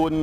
คุณ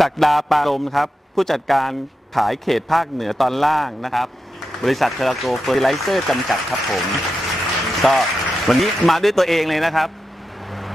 ศักดาปารมครับ ผู้จัดการขายเขตภาคเหนือตอนล่างนะครับ บริษัทเทราโกเฟอร์ติไลเซอร์จำกัดครับผม ก็วันนี้มาด้วยตัวเองเลยนะครับ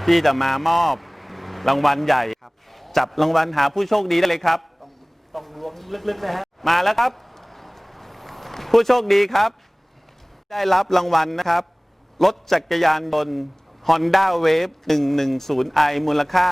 ที่จะมามอบรางวัลใหญ่ครับ จับรางวัลหาผู้โชคดีได้เลยครับ ต้องล้วงลึกๆนะฮะมาแล้วครับ ผู้โชคดีครับ ได้รับรางวัลนะครับรถจักรยานยนต์ Honda Wave 110i มูลค่า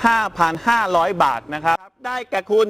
5,500 บาทนะครับ ได้แก่คุณ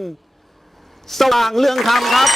สว่างเรืองธรรมครับ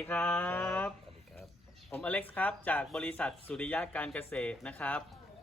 ดีครับ สวัสดีครับ ผมอเล็กซ์ครับ จากบริษัทสุริยะการเกษตรนะครับ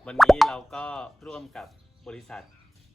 วันนี้เราก็ร่วมกับบริษัท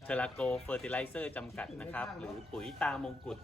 เทราโกเฟอร์ติไลเซอร์จำกัดนะครับ หรือปุ๋ยตามงกุฎ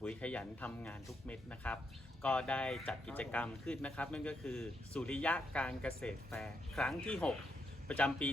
ปุ๋ยขยันทำงานทุกเม็ดนะครับ ก็ได้จัดกิจกรรมขึ้นนะครับ นั่นก็คือสุริยะการเกษตรแฟร์ครั้งที่ 6 ประจำปี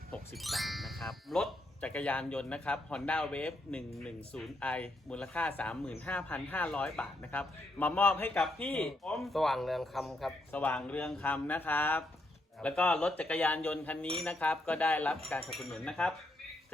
2563 นะครับรถ จักรยานยนต์นะครับ Honda Wave 110i มูลค่า 35,500 บาทนะครับ มามอบให้กับพี่ผมสว่างเรืองคำครับ สว่างเรืองคำนะครับครับแล้วก็รถจักรยานยนต์คันนี้นะครับ ก็ได้รับการสนับสนุนนะครับ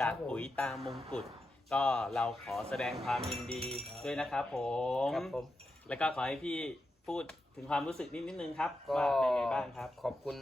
จากครับผมปุ๋ยตามมงกุฎก็เราขอแสดงความยินดีด้วยนะครับผมครับผม แล้วก็ขอให้พี่พูดถึงความรู้สึกนิดนิดนึงครับก็ว่าเป็นไงบ้างครับ ขอบคุณ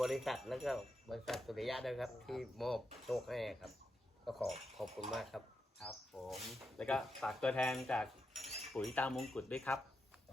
บริษัทแล้วก็บริษัทสุริยะด้วยครับ ที่มอบโชคให้ครับ ก็ขอขอบคุณมากครับ ครับผมแล้วก็ฝากตัวแทนจากปุ๋ยตามมงกุฎด้วยครับ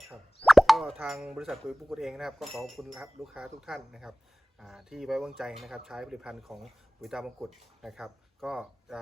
ครับก็ทางบริษัทปุ๋ยปุกุฎเองนะครับ ก็ขอขอบคุณครับลูกค้าทุกท่านนะครับอ่าที่ไว้วางใจนะครับใช้ผลิตภัณฑ์ของปุ๋ยตามงกุฎนะครับ ก็จะ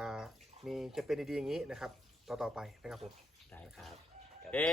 มีแคมเปญดีๆอย่างนี้นะครับ ต่อๆไปนะครับผม ได้ครับครับเอ๊